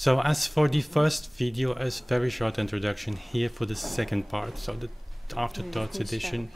So as for the first video, a very short introduction here for the second part. So the afterthoughts edition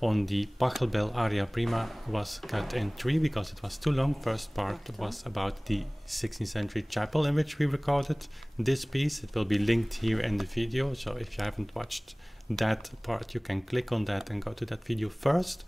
on the Pachelbel Aria Prima was cut in three because it was too long. First part was about the 16th century chapel in which we recorded this piece. It will be linked here in the video. So if you haven't watched that part, you can click on that and go to that video first.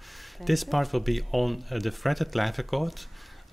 This part will be on uh, the fretted clavichord.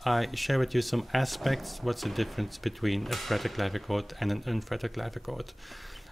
I share with you some aspects. What's the difference between a fretted clavichord and an unfretted clavichord?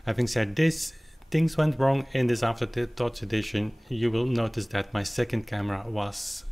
Having said this, things went wrong in this afterthoughts edition. You will notice that my second camera was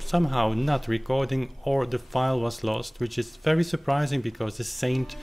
somehow not recording or the file was lost, which is very surprising because the saint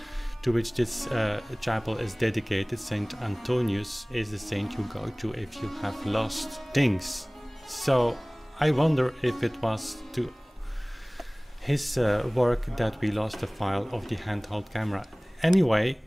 to which this uh, chapel is dedicated, Saint Antonius, is the saint you go to if you have lost things. So I wonder if it was to his uh, work that we lost the file of the handheld camera. Anyway,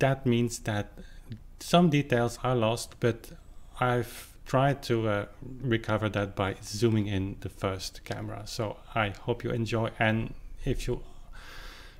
that means that some details are lost, but I've tried to uh, recover that by zooming in the first camera. So I hope you enjoy and if you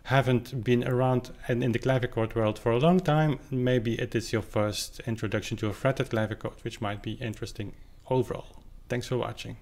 haven't been around and in the clavichord world for a long time, maybe it is your first introduction to a fretted clavichord, which might be interesting overall. Thanks for watching.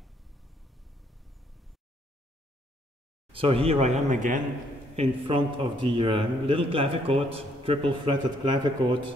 So here I am again in front of the uh, little clavichord, triple fretted clavichord.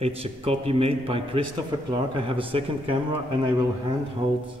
It's a copy made by Christopher Clarke. I have a second camera and I will hand hold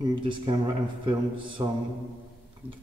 this camera and film some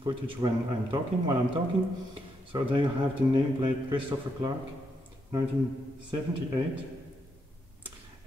footage when I'm talking, while I'm talking. So there you have the nameplate Christopher Clarke, 1978.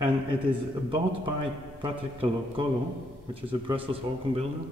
And it is bought by Patrick Collon, which is a Brussels organ builder,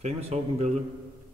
famous organ builder.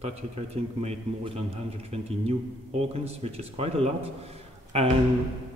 Patrick, I think, made more than 120 new organs, which is quite a lot. And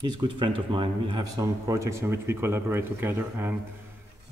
he's a good friend of mine. We have some projects in which we collaborate together and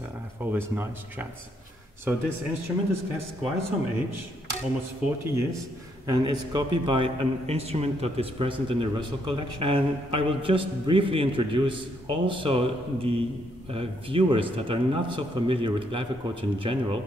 uh, have always nice chats. So this instrument has quite some age, almost 40 years, and it's copied by an instrument that is present in the Russell collection. And I will just briefly introduce also the uh, viewers that are not so familiar with clavichords in general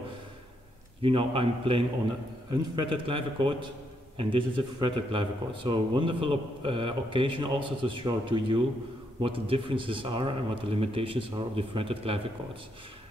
you know, I'm playing on an unfretted clavichord and this is a fretted clavichord. So a wonderful uh, occasion also to show to you what the differences are and what the limitations are of the fretted clavichords.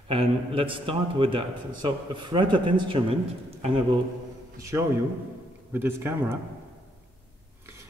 And let's start with that. So a fretted instrument, and I will show you with this camera,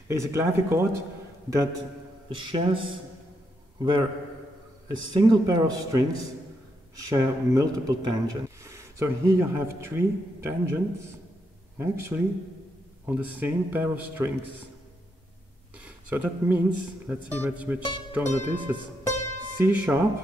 is a clavichord that shares where a single pair of strings share multiple tangents. So here you have three tangents actually on the same pair of strings. So that means, let's see which, which tone it is, it's C sharp.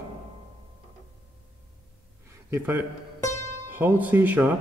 If I hold C sharp,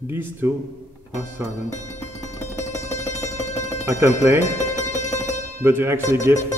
these two are silent. I can play, but you actually give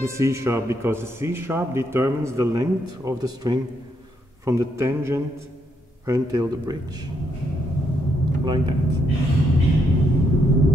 the C sharp because the C sharp determines the length of the string from the tangent until the bridge. Like that.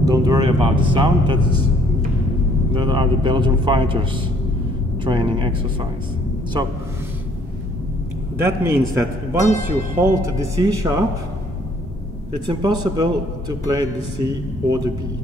Don't worry about the sound, that's that are the Belgian fighters training exercise. So that means that once you hold the C sharp, it's impossible to play the C or the B.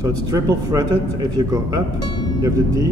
So it's triple fretted. If you go up, you have the D,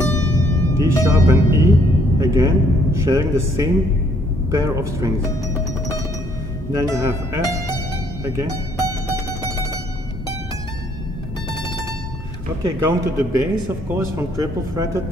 D sharp and E, again sharing the same pair of strings. Then you have F again. Okay, going to the bass, of course, from triple fretted,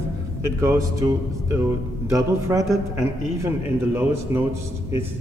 it goes to, to double fretted, and even in the lowest notes, it's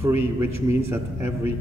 free, which means that every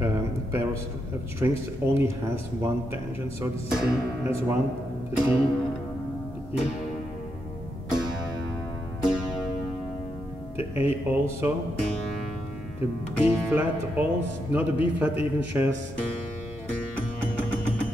um, pair of strings only has one tangent. So the C has one, the D, the E, the A also, the B flat also, not the B flat even shares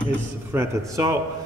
is fretted. So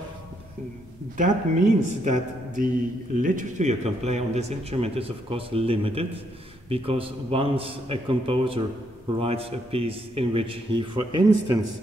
that means that the literature you can play on this instrument is of course limited because once a composer writes a piece in which he for instance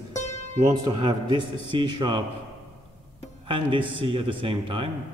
wants to have this C sharp and this C at the same time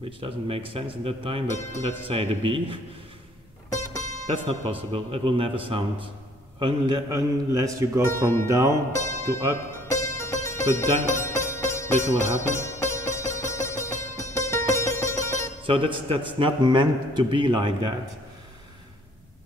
which doesn't make sense in that time but let's say the B that's not possible. It will never sound. Unle unless you go from down to up. But then this will happen. So that's, that's not meant to be like that.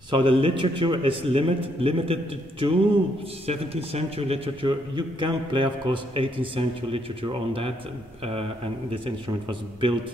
So the literature is limit, limited to 17th century literature. You can play, of course, 18th century literature on that, uh, and this instrument was built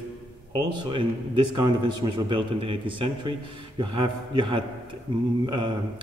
also in this kind of instruments were built in the 18th century. You have you had mm,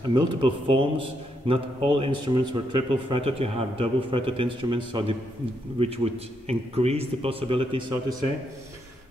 uh, multiple forms. Not all instruments were triple fretted. You have double fretted instruments, so the, which would increase the possibility, so to say.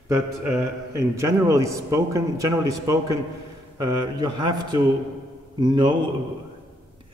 But uh, in generally spoken, generally spoken, uh, you have to know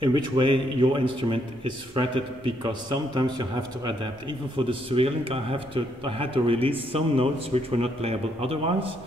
in which way your instrument is fretted because sometimes you have to adapt. Even for the Sweelinck, I have to I had to release some notes which were not playable otherwise.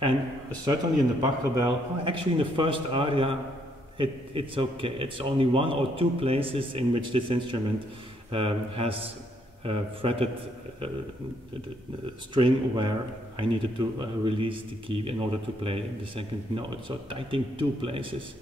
And certainly in the Pachelbel, actually in the first aria, it, it's okay. It's only one or two places in which this instrument um, has uh, fretted uh, string where I needed to uh, release the key in order to play the second note. So I think two places.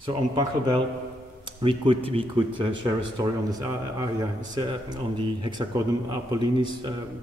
So on Pachelbel, we could we could uh, share a story on this aria uh, on the hexachordum Apollinis. Uh,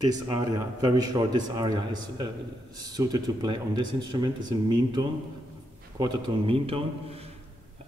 this aria, very short. This aria is uh, suited to play on this instrument. It's in mean tone, quarter tone mean tone.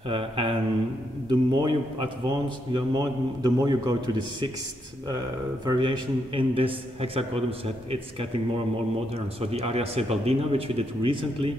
Uh, and the more you advance, the more, the more you go to the sixth uh, variation in this hexachordum set, it's getting more and more modern. So the aria Sebaldina, which we did recently,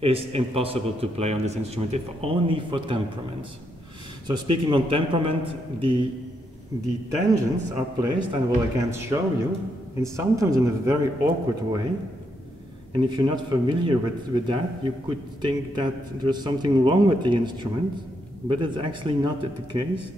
is impossible to play on this instrument, if only for temperaments. So speaking on temperament, the, the tangents are placed, and will again show you, and sometimes in a very awkward way. And if you're not familiar with, with that, you could think that there's something wrong with the instrument, but it's actually not the case.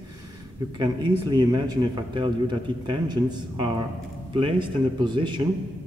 You can easily imagine if I tell you that the tangents are placed in a position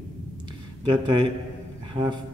that they have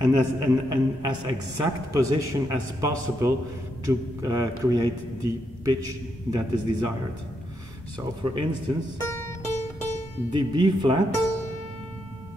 and as, an, an as exact position as possible to uh, create the pitch that is desired. So for instance, the B flat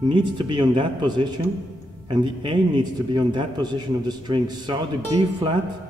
needs to be on that position and the A needs to be on that position of the string. So the B flat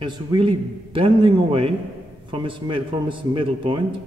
is really bending away from its, from its middle point,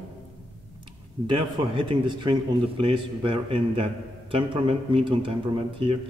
therefore hitting the string on the place where in that temperament, mean tone temperament here,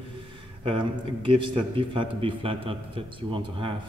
um, gives that B flat to B flat that, that you want to have.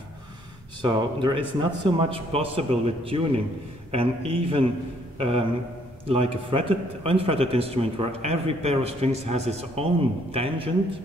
So there is not so much possible with tuning and even um, like a fretted, unfretted instrument where every pair of strings has its own tangent,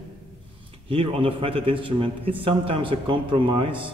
here on a fretted instrument it's sometimes a compromise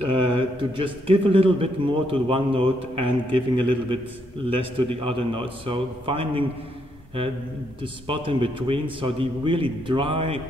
uh, to just give a little bit more to one note and giving a little bit less to the other note. So finding the spot in between, so the really dry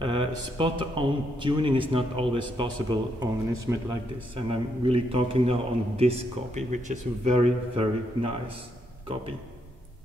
uh, spot on tuning is not always possible on an instrument like this. And I'm really talking now on this copy which is a very very nice copy.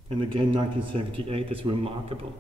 And again 1978 is remarkable.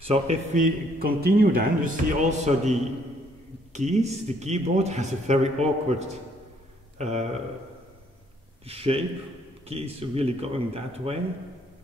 So if we continue then you see also the keys. The keyboard has a very awkward uh, shape. Keys really going that way.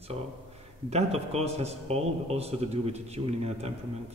So that of course has all also to do with the tuning and the temperament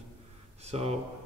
so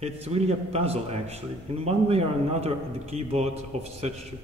it's really a puzzle actually. In one way or another, the keyboard of such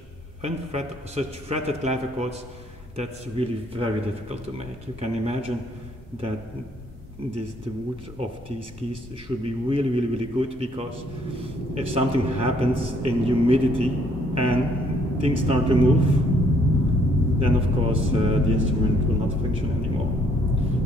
unfret, such fretted clavichords, that's really very difficult to make. You can imagine that this, the wood of these keys should be really, really, really good because if something happens in humidity and things start to move, then of course uh, the instrument will not function anymore.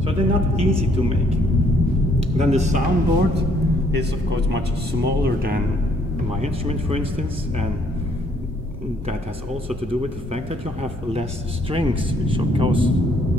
So they're not easy to make. Then the soundboard is of course much smaller than my instrument for instance and that has also to do with the fact that you have less strings which of course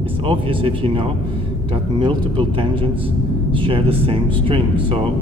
is obvious if you know that multiple tangents share the same string so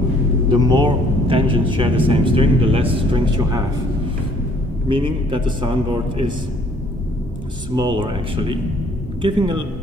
the more tangents share the same string the less strings you have meaning that the soundboard is smaller actually giving a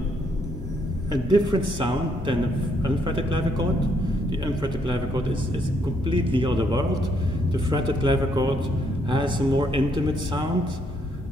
a different sound than the unfretted clavichord. The unfretted clavichord is, is completely other world. The fretted clavichord has a more intimate sound.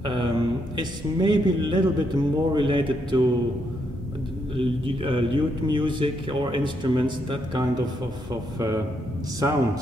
Um, it's maybe a little bit more related to uh, lute music or instruments, that kind of, of, of uh, sound.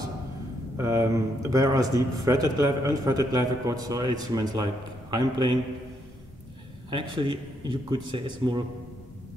Um, whereas the fretted unfretted clavichords or instruments like I'm playing actually you could say it's more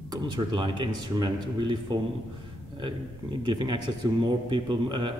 concert-like instrument, really for uh, giving access to more people, uh,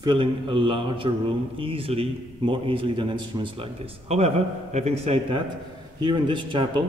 filling a larger room easily, more easily than instruments like this. However, having said that, here in this chapel,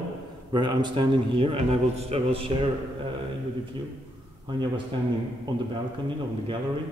where I'm standing here, and I will, I will share uh, you. Anya was standing on the balcony, on the gallery,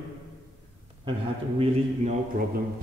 and had really no problem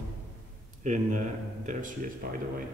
in, uh, there she is by the way,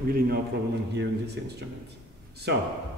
really no problem in hearing this instrument. So,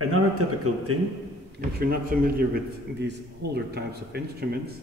another typical thing, if you're not familiar with these older types of instruments,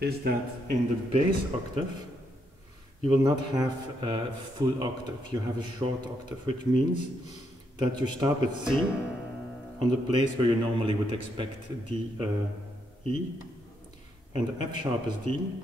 is that in the bass octave, you will not have a full octave, you have a short octave, which means that you stop at C on the place where you normally would expect D, uh, E, and the F sharp is D,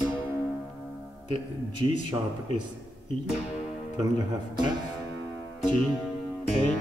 the G sharp is E, then you have F, G, A,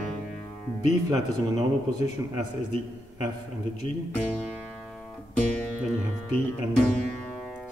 B flat is in a normal position, as is the F and the G, then you have B and then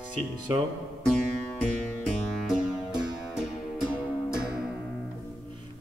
C. So,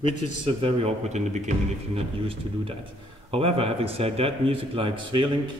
which is uh, very awkward in the beginning if you're not used to do that. However, having said that, music like Sweelinck,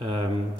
um,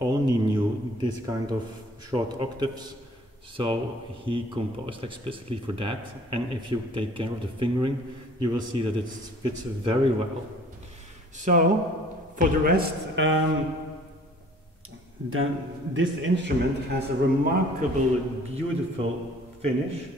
only knew this kind of short octaves, so he composed explicitly for that. And if you take care of the fingering, you will see that it fits very well. So, for the rest, um, then this instrument has a remarkable, beautiful finish.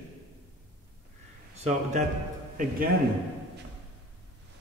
So that again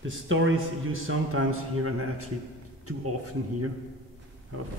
the stories you sometimes hear, and actually too often hear,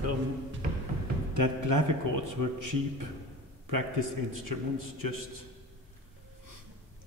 film, that clavichords were cheap practice instruments just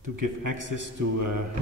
to give access to uh,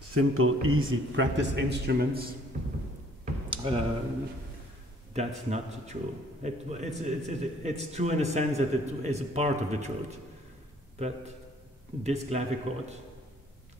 simple, easy practice instruments. Uh, that's not true. It, it's, it's, it's, true in the sense that it is a part of the truth. But this clavichord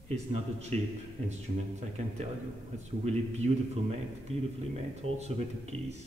is not a cheap instrument, I can tell you. It's really beautiful made, beautifully made, also with the keys.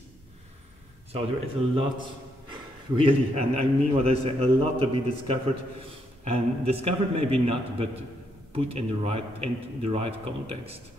So there is a lot, really, and I mean what I say, a lot to be discovered, and discovered maybe not, but put in the right in the right context.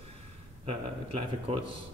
Uh, clavichords,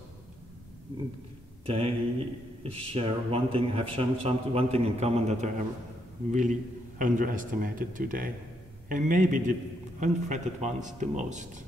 they share one thing, have some, some one thing in common that are really underestimated today, and maybe the unfretted ones the most.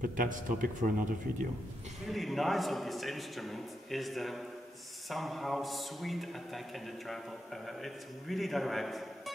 But that's topic for another video. Really nice of this instrument is the somehow sweet attack in the treble. Uh, it's really direct.